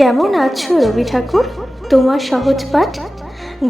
কেমন আছো রবি ঠাকুর? তোমার সহজ পাঠ?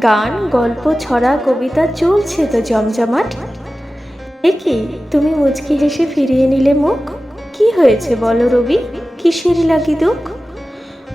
গান, গল্প, ছড়া, কবিতা চলছে তো জমজমাট। এ কি, তুমি মুচকি হেসে ফিরিয়ে নিলে মুখ? কি হয়েছে বলো রবি, কিসের লাগি দুঃখ?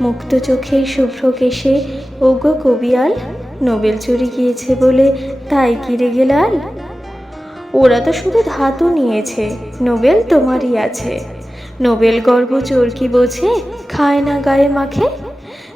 মুক্ত চোখে শুভ্র কেশে, ওগো কবিয়াল নোবেল চুরি গিয়েছে বলে তাই কি রেগে লাল ওরা তো শুধু ধাতু নিয়েছে, নোবেল তোমারই আছে। নোবেল গর্ব চোর কি বোঝে? খায় না গায়ে মাখে?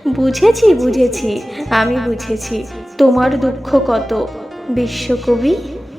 বুঝেছি বুঝেছি, আমি বুঝেছি। তোমার দুঃখ কত? বিশ্বকবি,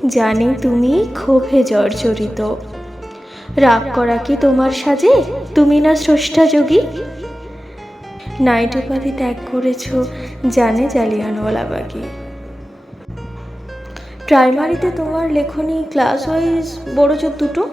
জানি তুমি ক্ষোভে জর্জরিত। রাগ করা কি তোমার সাজে? তুমি না স্রষ্টা যোগী? নাইট উপাধি ত্যাগ করেছ, জানে জালিয়ানওয়ালাবাগি প্রাইমারিতে তোমার লেখনী ক্লাস ওয়াইজ বড় জোর দুটো?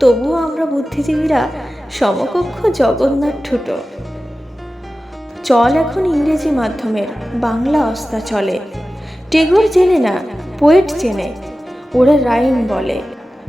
তবুও আমরা বুদ্ধিজীবীরা সমকক্ষ জগন্নাথ ঠুটো। চল এখন ইংরেজি মাধ্যমের, বাংলা অস্তা চলে। টেগর জেনে না, পোয়েট চেনে ওরা রাইম বলে।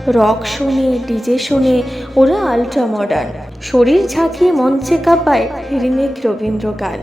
রক শোনে, ডিজে শোনে, ওরা আলট্রা মডার্ন। শরীর ঝাঁকিয়ে মঞ্চে কাঁপায় রিমেক রবীন্দ্র গান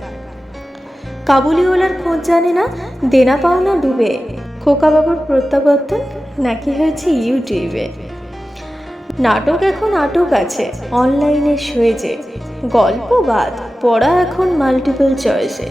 কাবুলিওয়ালার খোঁজ জানে না, দেনা পাওনা ডুবে। খোকা বাবুর প্রত্যাবর্তন নাকি হয়েছে ইউটিউবে? নাটক এখন আটক আছে, অনলাইনে শোয়েজে গল্প বাদ, পড়া এখন মাল্টিপল চয়েসে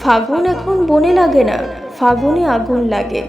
ফাগুন এখন বনে লাগে না, ফাগুনে আগুন লাগে।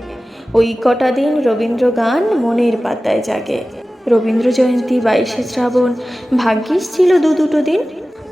ওই কটা দিন রবীন্দ্র গান মনের পাতায় জাগে। রবীন্দ্র জয়ন্তী বাইশে শ্রাবণ, ভাগ্যিস ছিল দু দুটো দিন।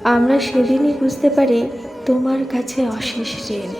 আমরা সেদিনই বুঝতে পারি তোমার কাছে অশেষ ঋণ।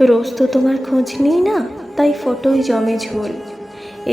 রোজ তো তোমার খোঁজ নিই না, তাই ফটোই জমে ঝোল।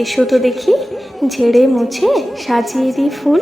এসো তো দেখি ঝেড়ে মুছে সাজিয়ে দিই ফুল।